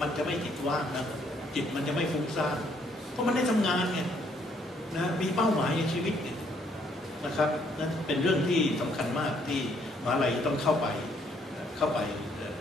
มันจะไม่จิตว่างนะจิตมันจะไม่ฟุ้งซ่านเพราะมันได้ทำงานไงนะมีเป้าหมายในชีวิตเนี่ยนะครับนั่นเป็นเรื่องที่สำคัญมากที่มหาลัยต้องเข้าไปเข้าไป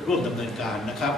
ร่วมดำเนินการนะครับ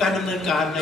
การดำเนินการใน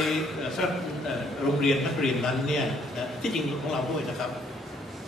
โรงเรียนนักเรียนนั้นเนี่ยนะที่จริงของเราด้วยนะครับ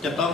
จะต้อง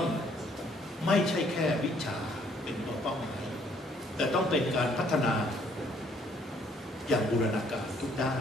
ไม่ใช่แค่วิชาเป็นตัวเป้าหมาย แต่ต้องเป็นการพัฒนาอย่างบูรณาการทุกด้าน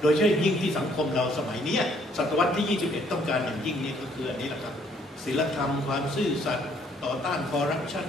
โดยเฉพาะยิ่งที่สังคมเราสมัยนี้ศตวรรษที่ 21 ต้องการอย่างยิ่งนี่ก็คืออันนี้แหละครับศีลธรรมความซื่อสัตย์ต่อต้านคอร์รัปชัน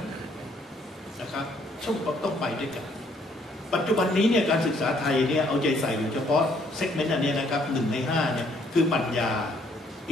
นะครับช่วงต้องไปด้วยกัน ปัจจุบันนี้เนี่ยการศึกษาไทยเนี่ยเอาใจใส่อยู่เฉพาะเซกเมนต์อันนี้นะครับหนึ่งในห้าเนี่ยคือปัญญา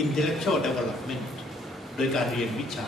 intellectual development โดยการเรียนวิชา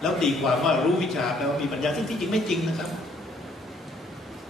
แล้วตีความว่ารู้วิชาแปลว่ามีปัญญาซึ่งที่จริงไม่จริงนะครับ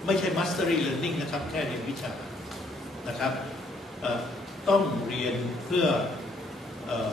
ไม่ใช่ mastery learning นะครับ แค่เรียนวิชานะครับต้องเรียนเพื่อเออ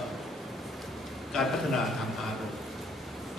การพัฒนาทางอารมณ์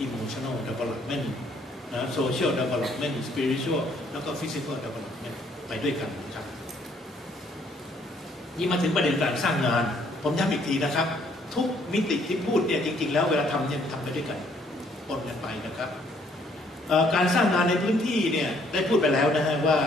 emotional development นะ social development spiritual แล้วก็ physical development ไปด้วยกันนะครับนี่มาถึงประเด็นการสร้างงาน ผมย้ำอีกทีนะครับ ทุกมิติที่พูดเนี่ยจริง ๆ แล้วเวลาทำเนี่ยทำไปด้วยกัน ปนกันไปนะครับ การสร้างงานในพื้นที่เนี่ยได้พูดไปแล้วนะฮะว่า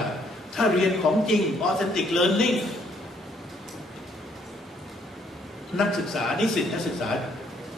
ถ้าเรียนของจริง authentic learning นักศึกษานิสิตนักศึกษา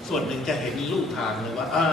ส่วนหนึ่งจะเห็นรูปทางเลยว่าอ่า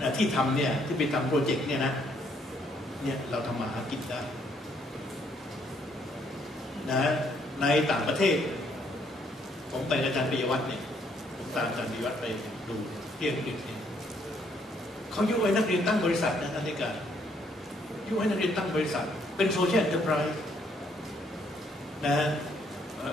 นะที่ทำเนี่ยที่ไปทำโปรเจกต์เนี่ยนะเนี่ยเราทำมาหากินได้นะในต่างประเทศ ผมไปกับอาจารย์ปิยวัฒน์เนี่ยผมตามอาจารย์ปิยวัฒน์ไปดูเที่องกฤษเนี่ย เขายุให้นักเรียนตั้งบริษัทนะท่านในการยุให้นักเรียนตั้งบริษัท เป็นโซเชียลเอ็นเตอร์ไพรส์นะฮะ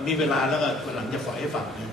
มีเวลาแล้วก็วันหลังจะฝอยให้ฟังนะ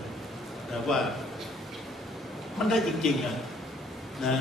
นะว่า มันได้จริงๆอะนะ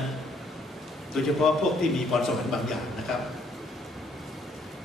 โดยเฉพาะพวกที่มีพรสวรรค์บางอย่างนะครับ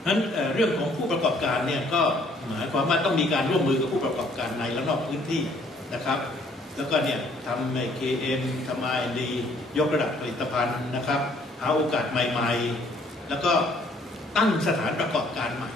นั้นเอ่อเรื่องของผู้ประกอบการเนี่ยก็หมายความว่าต้องมีการร่วมมือกับผู้ประกอบการในและนอกพื้นที่นะครับ แล้วก็เนี่ยทำใน KM ทำไมดียกระดับผลิตภัณฑ์นะครับ หาโอกาสใหม่ๆ แล้วก็ตั้งสถานประกอบการใหม่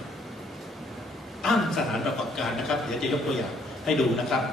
ตั้งสถานประกอบการนะครับ เดี๋ยวจะยกตัวอย่างให้ดูนะครับ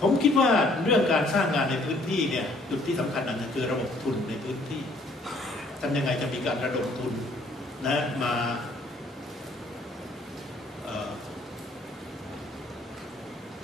ผมคิดว่าเรื่องการสร้างงานในพื้นที่เนี่ยจุดที่สำคัญอันหนึงคือระบบทุนในพื้นที่ทำยังไงจะมีการระดมทุนนะมา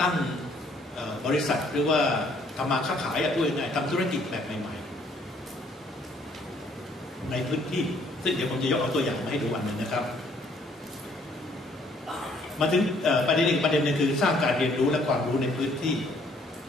ตั้ง บริษัทหรือว่าทำมาค้าขายอะด้วยไงทำธุรกิจแบบใหม่ๆ ในพื้นที่ ซึ่งเดี๋ยวผมจะยกเอาตัวอย่างมาให้ดูวันหนึ่งนะครับ มาถึงประเด็นอีกประเด็นหนึ่งคือสร้างการเรียนรู้และความรู้ในพื้นที่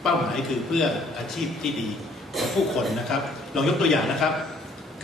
เป้าหมายคือเพื่ออาชีพที่ดีของผู้คนนะครับลองยกตัวอย่างนะครับ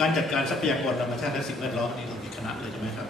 การจัดการทรัพยากรธรรมชาติและสิ่งแวดล้อมนี่เรามีคณะเลยใช่ไหมครับ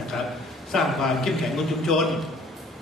นะครับ สร้างความเข้มแข็งของชุมชน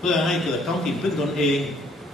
เพื่อให้เกิดท้องถิ่นพึ่งตนเอง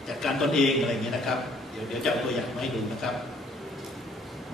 จัดการตนเองอะไรอย่างเงี้ยนะครับ เดี๋ยวเดี๋ยวจะเอาตัวอย่างมาให้ดูนะครับ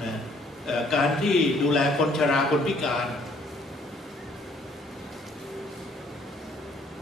นะการที่ดูแลคนชราคนพิการ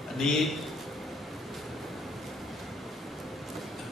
อันนี้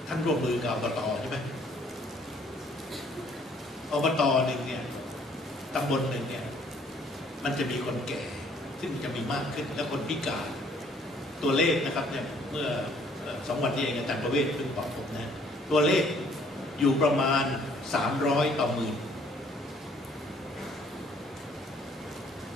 ท่านร่วมมือกับอบตใช่ไหมอบตหนึ่งเนี่ยตำบลหนึ่งเนี่ย มันจะมีคนแก่ ซึ่งจะมีมากขึ้นและคนพิการ ตัวเลขนะครับเนี่ยเมื่อ สองวันนี้เองอาจารย์ประเวศเพิ่งบอกผมนะ ตัวเลขอยู่ประมาณสามร้อยต่อหมื่น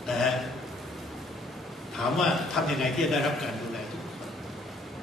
นะฮะถามว่าทำยังไงที่จะได้รับการดูแลทุกคน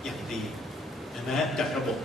อย่างดีนไหมฮะจากระบบ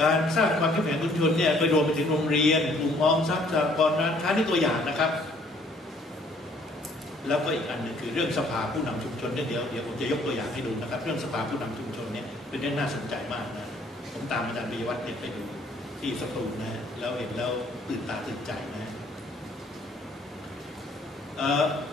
การสร้างความเข้มแข็งชุมชนเนี่ยไปรวมไปถึงโรงเรียนกลุ่มออมทรัพย์สหกรณ์ร้านค้าที่ตัวอย่างนะครับ แล้วก็อีกอันหนึ่งคือเรื่องสภาผู้นำชุมชนเนี่ยเดี๋ยวเดี๋ยวผมจะยกตัวอย่างให้ดูนะครับ เรื่องสภาผู้นำชุมชนเนี่ยเป็นเรื่องน่าสนใจมากนะผมตามอาจารย์บีวัฒน์เนี่ยไปดูที่สตูลนะ แล้วเห็นแล้วตื่นตาตื่นใจนะ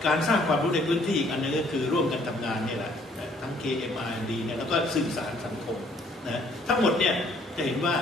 การสร้างความรู้ในพื้นที่อีกอันนึงก็คือร่วมกันทำงานเนี่ยแหละนะทั้ง KMRD เนี่ยแล้วก็สื่อสารสังคมนะทั้งหมดเนี่ยจะเห็นว่า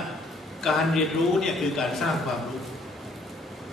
การเรียนรู้เนี่ยคือการสร้างความรู้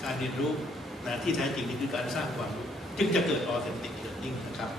การเรียนรู้นะที่แท้จริงนี่คือการสร้างความรู้ จึงจะเกิด authentic learning นะครับ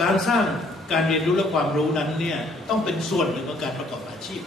การสร้างการเรียนรู้และความรู้นั้นเนี่ยต้องเป็นส่วนหนึ่งของการประกอบอาชีพ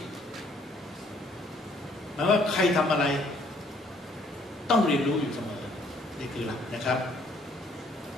หมายว่าใครทำอะไร ต้องเรียนรู้อยู่เสมอนี่คือหลักนะครับ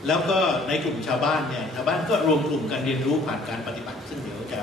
แล้วก็ในกลุ่มชาวบ้านเนี่ยชาวบ้านก็รวมกลุ่มการเรียนรู้ผ่านการปฏิบัติ ซึ่งเดี๋ยวจะ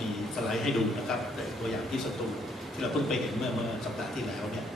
มีสไลด์ให้ดูนะครับตัวอย่างที่สตูที่เราเพิ่งไปเห็นเมื่อเมื่อสัปดาห์ที่แล้วเนี่ย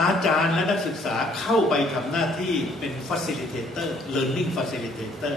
อาจารย์และนักศึกษาเข้าไปทำหน้าที่เป็น facilitator learning facilitator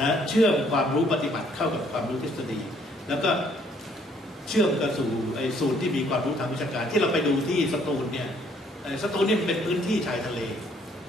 นะเชื่อมความรู้ปฏิบัติเข้ากับความรู้ทฤษฎี แล้วก็เชื่อมกับสู่ไอ้ศูนย์ที่มีความรู้ทางวิชาการ ที่เราไปดูที่สตูลเนี่ยสตูลเนี่ยเป็นพื้นที่ชายทะเล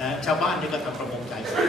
นะชาวบ้านนี่ก็ทำประมงชายฝั่ง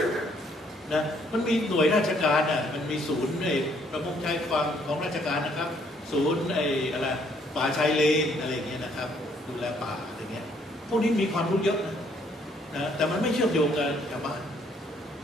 นะมันมีหน่วยราชการอะมันมีศูนย์ไอ้ประมงชายฝั่งของราชการนะครับ ศูนย์ไอ้อะไรป่าชายเลนอะไรเงี้ยนะครับ ดูแลป่าอะไรเงี้ย พวกนี้มีความรู้เยอะนะนะแต่มันไม่เชื่อมโยงกับชาวบ้าน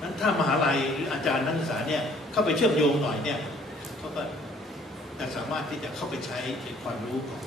นั้นถ้ามหาลัยหรืออาจารย์นักศึกษาเนี่ยเข้าไปเชื่อมโยงหน่อยเนี่ยเขาก็จะสามารถที่จะเข้าไปใช้ความรู้ของ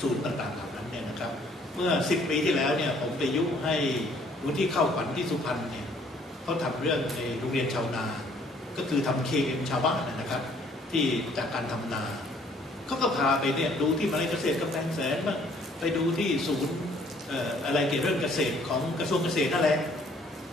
ศูนย์ต่างๆเหล่านั้นเนี่ยนะครับ เมื่อสิบปีที่แล้วเนี่ยผมไปยุให้มูลที่เข้าขวัญที่สุพรรณเนี่ยเขาทำเรื่องในโรงเรียนชาวนา ก็คือทำเคเอ็มชาวบ้านนะครับ ที่จากการทำนาเขาก็พาไปเนี่ยดูที่มาลัยเกษตรกำแพงแสนบ้างไปดูที่ศูนย์ อะไรเกี่ยวกับเรื่องเกษตรของกระทรวงเกษตรนั่นแหละ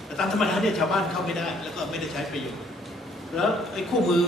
แต่ตามธรรมดาเนี่ยชาวบ้านเข้าไม่ได้ แล้วก็ไม่ได้ใช้ประโยชน์แล้วไอ้คู่มือ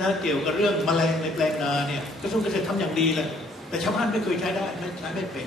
นะเกี่ยวกับเรื่องแมลงในแปลงนาเนี่ยกระทรวงเกษตรทำอย่างดีเลยแต่ชาวบ้านไม่เคยใช้ได้ไม่ใช้ไม่เป็น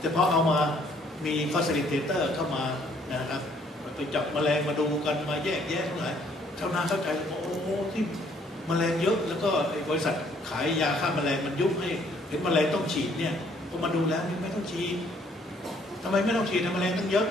แต่พอเอามามี facilitator เข้ามานะครับไปจับแมลงมาดูกันมาแยกแยะทั้งหลายชาวนาเข้าใจว่าโอ้ที่แมลงเยอะแล้วก็บริษัทขายยาฆ่าแมลงมันยุบให้เห็นแมลงต้องฉีดเนี่ยพอมาดูแล้วไม่ต้องฉีด ทำไมไม่ต้องฉีดแมลงตั้งเยอะ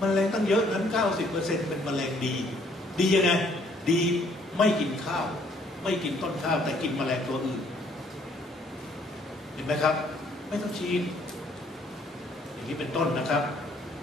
มแมลงตั้งเยอะนั้น 90%เป็นแมลงดี ดียังไง ดีไม่กินข้าว ไม่กินต้นข้าว แต่กินแมลงตัวอื่น เห็นไหมครับ ไม่ต้องชีนอย่างนี้เป็นต้นนะครับ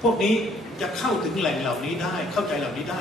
พวกนี้จะเข้าถึงแหล่งเหล่านี้ได้ เข้าใจเหล่านี้ได้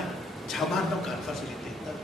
ชาวบ้านต้องการฟ a c i l i t a t o r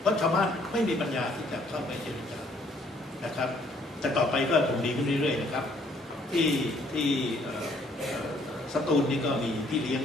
เพราะชาวบ้านไม่มีปัญญาที่จะเข้าไปเจรจานะครับ แต่ต่อไปก็คงดีขึ้นเรื่อยๆนะครับ ที่ที่ สตูลนี่ก็มีพี่เลี้ยง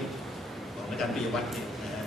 ของอาจารย์ปิยวัฒน์เนี่ยนะฮะ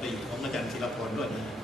ไปของอาจารย์ศิลปพรด้วยนะฮะ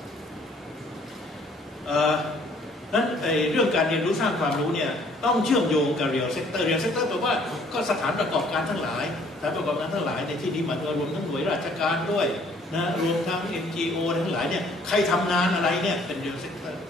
นั้นเรื่องการเรียนรู้สร้างความรู้เนี่ยต้องเชื่อมโยงกับเรียลเซกเตอร์เรียลเซกเตอร์แปลว่าก็สถานประกอบการทั้งหลายสถานประกอบการทั้งหลายในที่นี้มันรวมทั้งหน่วยราชการด้วยนะรวมทั้ง NGO ทั้งหลายเนี่ยใครทำงานอะไรเนี่ยเป็นเรียลเซกเตอร์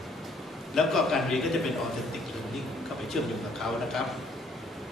แล้วก็การเรียนก็จะเป็นออเทนติกเรียนรู้เข้าไปเชื่อมโยงกับเขานะครับ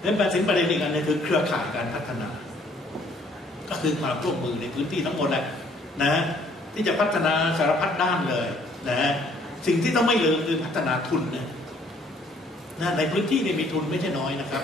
นั้นประเด็นประเด็นอีกอันนึงคือเครือข่ายการพัฒนา ก็คือความร่วมมือในพื้นที่ทั้งหมดแหละนะที่จะพัฒนาสารพัดด้านเลยนะสิ่งที่ต้องไม่ลืมคือพัฒนาทุนนะนะในพื้นที่เนี่ยมีทุนไม่ใช่น้อยนะครับ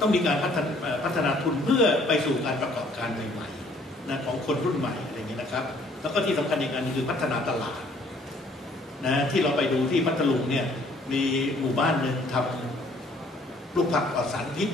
ต้องมีการพัฒนาพัฒนาทุนเพื่อไปสู่การประกอบการใหม่ๆนะของคนรุ่นใหม่อะไรอย่างนี้นะครับ แล้วก็ที่สำคัญอีกอันคือพัฒนาตลาดนะที่เราไปดูที่พัทลุงเนี่ยมีหมู่บ้านหนึ่งทำ ลูกผักปลอดสารพิษ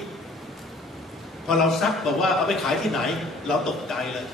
พอเราซักบอกว่าเอาไปขายที่ไหน เราตกใจเลย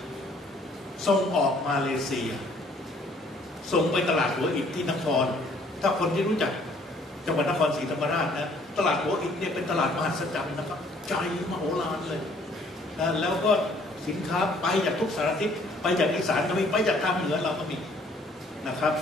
ส่งออกมาเลเซีย ส่งไปตลาดหัวอิฐที่นคร ถ้าคนที่รู้จักจังหวัดนครศรีธรรมราชนะตลาดหัวอิฐเนี่ยเป็นตลาดมหัศจรรย์นะครับใจมโหฬารเลยนะแล้วก็สินค้าไปจากทุกสารทิศไปจากอีสานก็มีไปจากทางเหนือเราก็มีนะครับ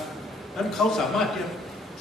นั้นเขาสามารถที่จะ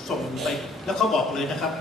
ส่งไปแล้วเขาบอกเลยนะครับ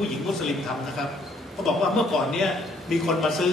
ผู้หญิงมุสลิมทำนะครับเขาบอกว่าเมื่อก่อนเนี้ยมีคนมาซื้อ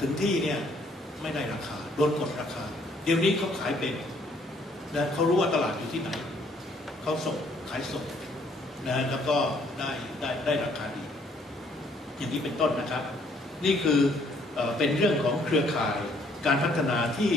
ถึงที่เนี่ยไม่ได้ราคาโดนกดราคา เดี๋ยวนี้เขาขายเป็นนะเขารู้ว่าตลาดอยู่ที่ไหนเขาส่งขายส่งนะแล้วก็ได้ได้ได้ราคาดี อย่างนี้เป็นต้นนะครับ นี่คือเป็นเรื่องของเครือข่ายการพัฒนาที่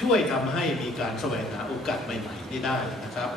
ช่วยทำให้มีการแสวงหาโอกาสใหม่ๆได้นะครับ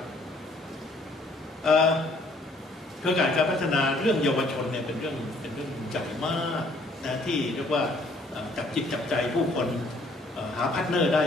เครือข่ายการพัฒนาเรื่องเยาวชนเนี่ยเป็นเรื่องเป็นเรื่องใหญ่มากนะที่เรียกว่าจับจิตจับใจผู้คนหาพาร์ทเนอร์ได้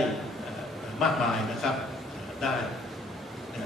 มากมายนะครับได้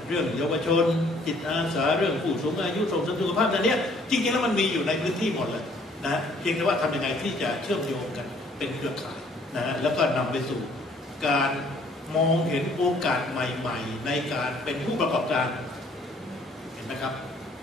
เรื่องเยาวชน จิตอาสาเรื่องผู้สูงอายุส่งเสริมสุขภาพอันนี้จริงๆแล้วมันมีอยู่ในพื้นที่หมดเลยนะเพียงแต่ว่าทำยังไงที่จะเชื่อมโยงกันเป็นเครือข่ายนะแล้วก็นำไปสู่การมองเห็นโอกาสใหม่ ๆ ในการเป็นผู้ประกอบการเห็นไหมครับ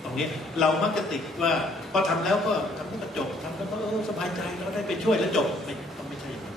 รงนี้เรามักจะติดว่าพอทำแล้วก็ทำแล้วก็จบทำแล้วก็สบายใจเราได้ไปช่วยแล้วจบไม่ต้องไม่ใช่อย่างนั้น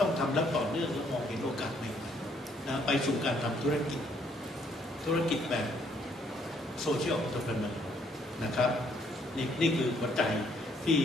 ต้องทำแล้วต่อเนื่องแล้วมองเห็นโอกาสใหม่นะไปสู่การทำธุรกิจ ธุรกิจแบบโซเชียลตรงนั้นนะครับนี่นี่คือหัวใจที่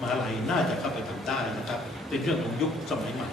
มหาลัยน่าจะเข้าไปทำได้นะครับ เป็นเรื่องของยุคสมัยใหม่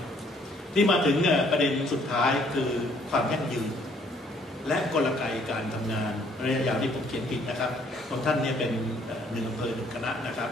ที่มาถึงประเด็นสุดท้ายคือความยั่งยืน และกลไกการทำงานระยะยาวที่ผมเขียนผิดนะครับของท่านเนี่ยเป็นหนึ่งอำเภอหนึ่งคณะนะครับ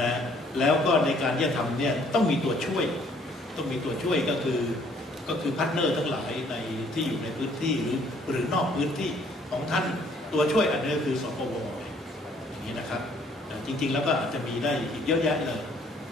นะแล้วก็ในการที่จะทำเนี่ยต้องมีตัวช่วย ต้องมีตัวช่วยก็คือก็คือพาร์ทเนอร์ทั้งหลายในที่อยู่ในพื้นที่หรือหรือนอกพื้นที่ของท่านตัวช่วยอันนี้คือสปวอย่างนี้นะครับอ่จริง ๆ แล้วก็อาจจะมีได้อีกเยอะแยะเลย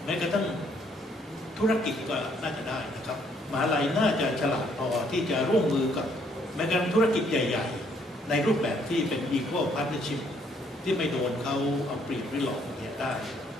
แม้กระทั่งธุรกิจก็น่าจะได้นะครับ มหาลัยน่าจะฉลาดพอที่จะร่วมมือกับแม้กระทั่งธุรกิจใหญ่ ๆ ในรูปแบบที่เป็น equal partnership ที่ไม่โดนเขาเอาเปรียบหรือหลอกอย่างเงี้ยได้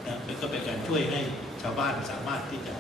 นะมันก็เป็นการช่วยให้ชาวบ้านสามารถที่จะ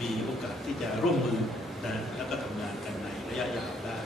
มีโอกาสที่จะร่วมมือนะแล้วก็ทำงานกันในระยะยาวได้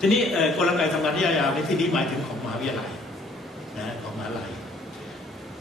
ทีนี้กลไกทำงานระยะยาวในที่นี้หมายถึงของมหาวิทยาลัยนะของมหาลัย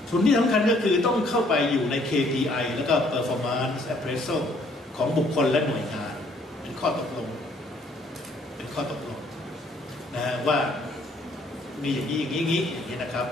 ส่วนที่สำคัญก็คือต้องเข้าไปอยู่ใน KPI แล้วก็ performance appraisal ของบุคคลและหน่วยงาน เป็นข้อตกลง เป็นข้อตกลงนะว่ามีอย่างนี้อย่างนี้อย่างนี้อย่างนี้นะครับ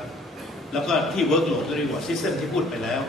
แล้วก็ที่ workload reward system ที่พูดไปแล้ว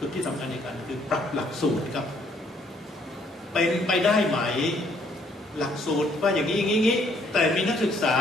จุดที่สำคัญในการคือปรับหลักสูตรครับ เป็นไปได้ไหมหลักสูตรว่าอย่างนี้อย่างนี้อย่างนี้แต่มีนักศึกษา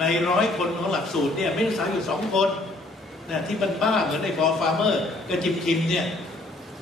ในร้อยคนของหลักสูตรเนี่ยไม่ศึกษาอยู่สองคนนะที่มันบ้าเหมือนไอ้ฟอร์ฟาร์เมอร์กับจิมคิมเนี่ย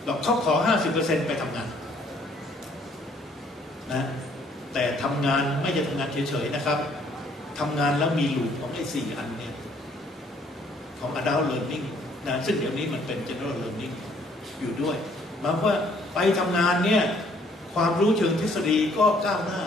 บอกเขาขอ 50%ไปทำงาน นะแต่ทำงานไม่จะทำงานเฉยๆนะครับทำงานแล้วมีหลูปของไอ้สี่อันเนี่ยของ adult learning นะซึ่งเดี๋ยวนี้มันเป็น general learning อยู่ด้วยหมายความว่าไปทำงานเนี่ยความรู้เชิงทฤษฎีก็ก้าวหน้า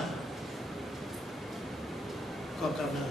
ก็ก้าวหน้า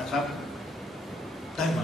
นะครับ ได้ไหม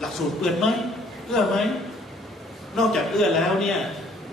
หลักสูตรเปื่อนไหมเอื้อไหม นอกจากเอื้อแล้วเนี่ย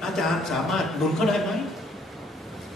อาจารย์สามารถหนุนเขาได้ไหม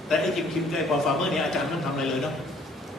แต่ไอ้จิมคิมกับไอ้พอฟาร์เมอร์เนี่ยอาจารย์ไม่ต้องทำอะไรเลยเนาะ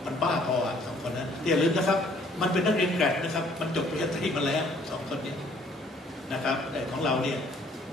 มันบ้าพออะสองคนนั้นอย่าลืมนะครับ มันเป็นนักเรียนแกรดนะครับ มันจบปริญญาตรีมาแล้วสองคนนี้นะครับแต่ของเราเนี่ย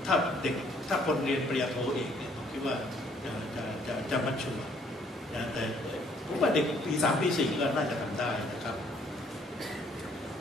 ถ้าเด็กถ้าคนเรียนปริญญาโทเองเนี่ยผมคิดว่าจะจะจะจะมัดชัวร์นะแต่ผมว่าเด็กปีสามปีสี่ก็น่าจะทำได้นะครับ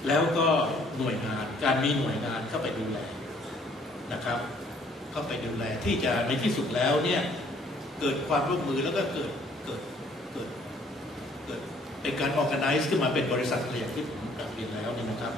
แล้วก็หน่วยงานการมีหน่วยงานเข้าไปดูแลนะครับ เข้าไปดูแลที่จะในที่สุดแล้วเนี่ย เกิดความร่วมมือแล้วก็เกิดเกิดเกิดเกิดเป็นการ organize ขึ้นมาเป็นบริษัทอะไรอย่างที่ผมกลับเรียนแล้วเนี่ยนะครับ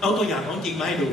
เอาตัวอย่างของจริงมาให้ดู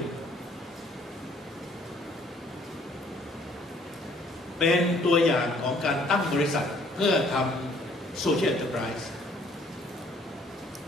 เป็นตัวอย่างของการตั้งบริษัทเพื่อทำ social enterprise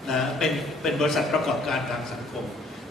นะเป็นเป็นบริษัทประกอบการทางสังคม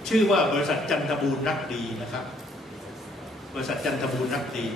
ชื่อว่าบริษัทจันทบูรณ์รักดีนะครับ บริษัทจันทบูรณ์รักดี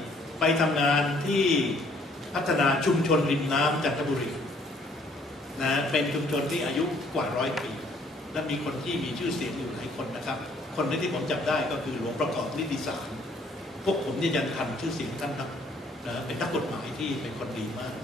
ไปทำงานที่พัฒนาชุมชนริมน้ำจันทบุรีนะเป็นชุมชนที่อายุกว่าร้อยปี และมีคนที่มีชื่อเสียงอยู่หลายคนนะครับ คนที่ผมจับได้ก็คือหลวงประกอบนิติสารพวกผมเนี่ยยังทันชื่อเสียงท่านนะนะเป็นนักกฎหมายที่เป็นคนดีมาก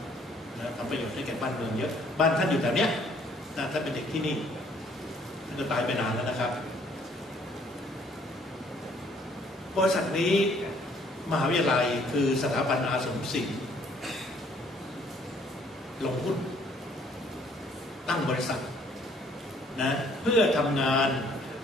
นะทำประโยชน์ให้แก่บ้านเมืองเยอะ บ้านท่านอยู่แถวเนี้ยนะท่านเป็นเด็กที่นี่ท่านก็ตายไปนานแล้วนะครับ บริษัทนี้ มหาวิทยาลัยคือสถาบันอาสมศิลป์ลงหุ้นตั้งบริษัทนะเพื่อทำงาน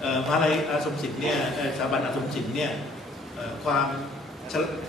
เอ่อมหาลัยอาสมศิลป์เนี่ยสถาบันอาสมศิลป์เนี่ยความ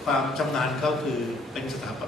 ความชำนาญเขาคือเป็นสถาป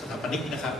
สถาปนิกนะครับ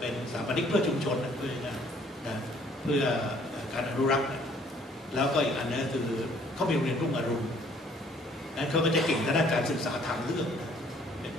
เป็นสถาปนิกเพื่อชุมชนเพื่อนะนะเพื่อการอนุรักษ์ แล้วก็อีกอันนึงคือเขามีโรงเรียนรุ่งอรุณ นั้นเขาก็จะเก่งทางด้านการศึกษาทางเลือกเป็น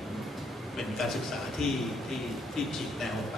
เป็นการศึกษาที่ที่ที่ฉีกแนวออกไป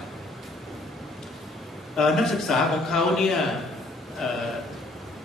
นักศึกษาของเขาเนี่ย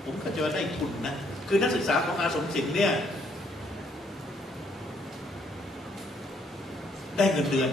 ผมก็จะได้ทุนนะคือนักศึกษาของอาสมศิลป์เนี่ยได้เงินเดือน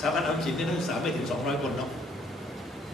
สถาบันอาสมศิลป์นี่นักศึกษาไม่ถึง 200 คนเนาะ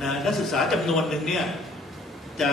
นะนักศึกษาจำนวนหนึ่งเนี่ยจะ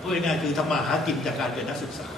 พูดง่ายๆคือทำมาหากินจากการเป็นนักศึกษา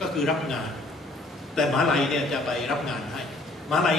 ก็คือรับงาน แต่มหาลัยเนี่ยจะไปรับงานให้มหาลัย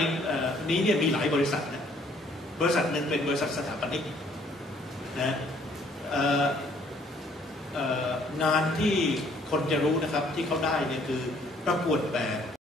นี้เนี่ยมีหลายบริษัทนะบริษัทหนึ่งเป็นบริษัทสถาปนิกนะงานที่คนจะรู้นะครับที่เขาได้เนี่ยคือประกวดแบบ